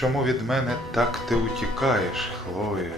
Чому від мене так ти утікаєш, Хлоє,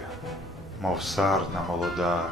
мов сарна молода,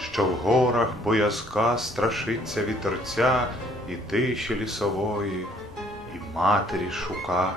що в горах боязка страшиться вітерця і тиші лісової, і матері шука.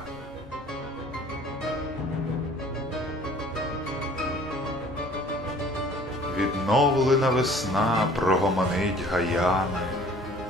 Відновлена весна прогомонить гаями,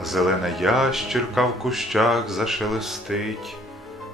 зелена ящірка в кущах зашелестить,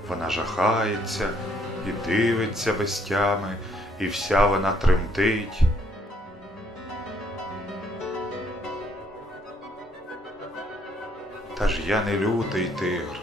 вона жахається і дивиться без тями, і вся вона тремтить. Та ж я не лютий тигр,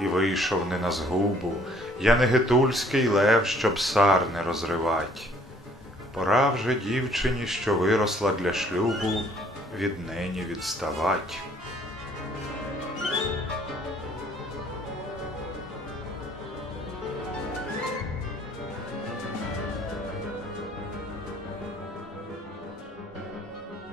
і вийшов не на згубу, я не гетульський лев, щоб сар не розривать. Пора вже дівчині, що виросла для шлюбу, від нині відставать.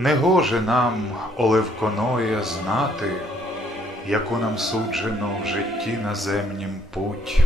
Негоже нам, Оливконоє, знати, яку нам суджено в житті наземнім путь.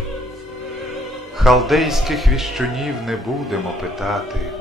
Халдейських віщунів не будемо питати,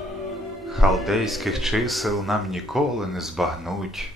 халдейських чисел нам ніколи не збагнуть.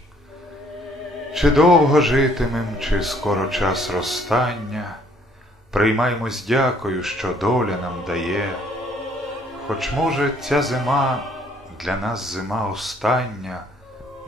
Чи довго житимем, чи скоро час розстання, приймаймо з дякою, що доля нам дає, хоч, може, ця зима для нас зима остання,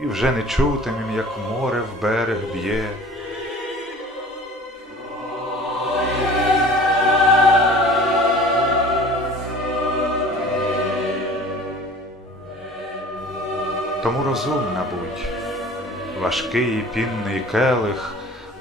і вже не чутимем, як море в берег б'є. Тому розумна будь, важкий і пінний келих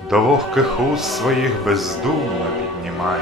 до вогких уст своїх бездумно піднімай,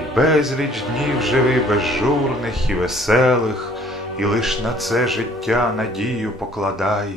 і безліч днів живи безжурних і веселих, і лиш на це життя надію покладай.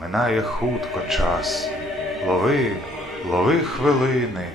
Минає хутко час, лови, лови хвилини,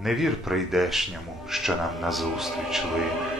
не вір прийдешньому, що нам назустріч лине.